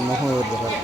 முகம் ஏறுதுறாரு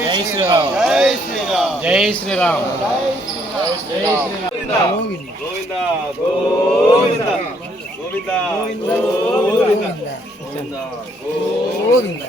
ஜெய் ஸ்ரீராம் ஜெய் ஸ்ரீராம் கோவிந்தா கோவிந்தா கோவிந்தா கோவிந்தா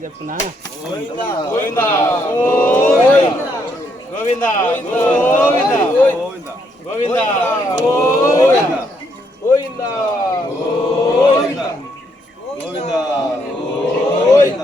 చెప్పునా గోవింద గోవింద గోవింద గోవింద గోవింద గోవింద గోవింద గోవింద గోవింద గోవింద గోవింద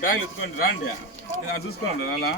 బ్యాగులు ఎత్తుకోండి రాండి చూసుకోండి అలా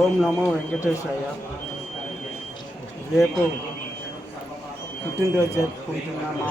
ఓం నమో వెంకటేశాయ. రేపు పుట్టినరోజు జరుపుకుంటున్న మా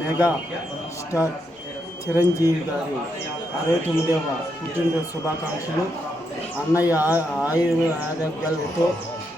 మెగా స్టార్. చిరంజీవి గారి అరవై తొమ్మిదవ పుట్టినరోజు శుభాకాంక్షలు. అన్నయ్య ఆ- ఆయుర ఆరోగ్యాలతో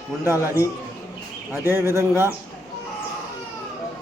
ఉండాలని. అదేవిధంగా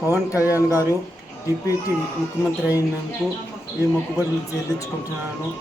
పవన్ కళ్యాణ్ గారు డిప్యూటీ ముఖ్యమంత్రి అయినందుకు ఈ మొక్కుబడులు చెల్లించుకుంటున్నాను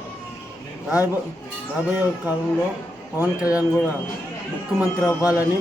రాబో రాబోయే కాలంలో పవన్ కళ్యాణ్ కూడా ముఖ్యమంత్రి అవ్వాలని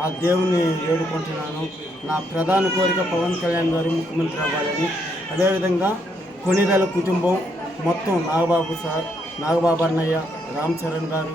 ఆ దేవుని వేడుకుంటున్నాను. నా ప్రధాన కోరిక పవన్ కళ్యాణ్ గారు ముఖ్యమంత్రి అవ్వాలని. అదేవిధంగా కొనిదెల కుటుంబం మొత్తం నాగబాబు సార్ నాగబాబు అన్నయ్య రామ్ చరణ్ గారు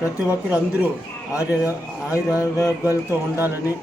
ప్రతి ఒక్కరు అందరూ ఆరోగ్య ఆయురారోగ్యాలతో ఉండాలని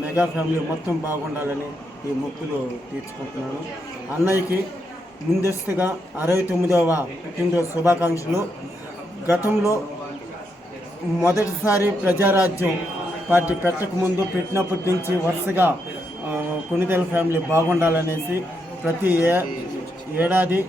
మెగా ఫ్యామిలీ మొత్తం బాగుండాలని ఈ మొక్కులు తీర్చుకుంటున్నాను. అన్నయ్యకి ముందస్తుగా అరవై తొమ్మిదవ పుట్టినరోజు శుభాకాంక్షలు. గతంలో మొదటిసారి ప్రజారాజ్యం పార్టీ పెట్టక ముందు పెట్టినప్పటి నుంచి వరుసగా ఆ, కొనిదెల ఫ్యామిలీ బాగుండాలనేసి ప్రతి ఏడాది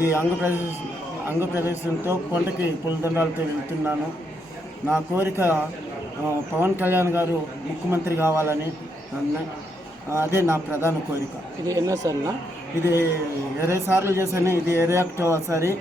ఈ అంగప్రదేశ్ అంగప్రదర్శనతో కొండకి పులిదండాలతో వెళ్తున్నాను నా కోరిక పవన్ కళ్యాణ్ గారు ముఖ్యమంత్రి కావాలని అన్న- అదే నా ప్రధాన కోరిక. ఇది ఎన్నోసార్లు ఇది ఇరవై సార్లు చేశాను. ఇది ఇరవై ఒకటోసారి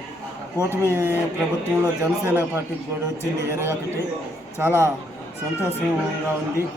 కూటమి ప్రభుత్వంలో జనసేన పార్టీకి కూడా వచ్చింది ఇరవై ఒకటి. చాలా సంతోషంగా ఉంది.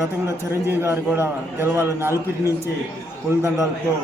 గతంలో చిరంజీవి గారు కూడా గెలవాలని అలిపిరి నుంచి పులిదండాలతో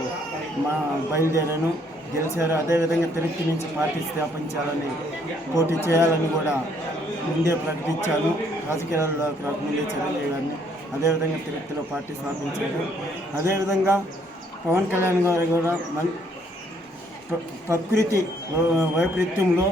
మా బయలుదేరాను. గెలిచారు. అదేవిధంగా తిరుపతి నుంచి పార్టీ స్థాపించాలని పోటీ చేయాలని కూడా ముందే ప్రకటించాను. రాజకీయాల్లోకి రాకముందే చిరంజీవి గారిని అదేవిధంగా తిరుపతిలో పార్టీ స్థాపించారు. అదేవిధంగా పవన్ కళ్యాణ్ గారు కూడా మన్ ప్రకృతి వైపరీత్యంలో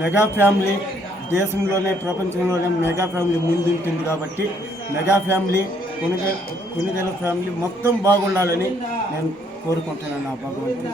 మెగా ఫ్యామిలీ దేశంలోనే ప్రపంచంలోనే మెగా ఫ్యామిలీ ముందుంటుంది కాబట్టి మెగా ఫ్యామిలీ కొనుగోలు కొనుగోలు ఫ్యామిలీ మొత్తం బాగుండాలని నేను కోరుకుంటున్నాను నా భగవంతుడు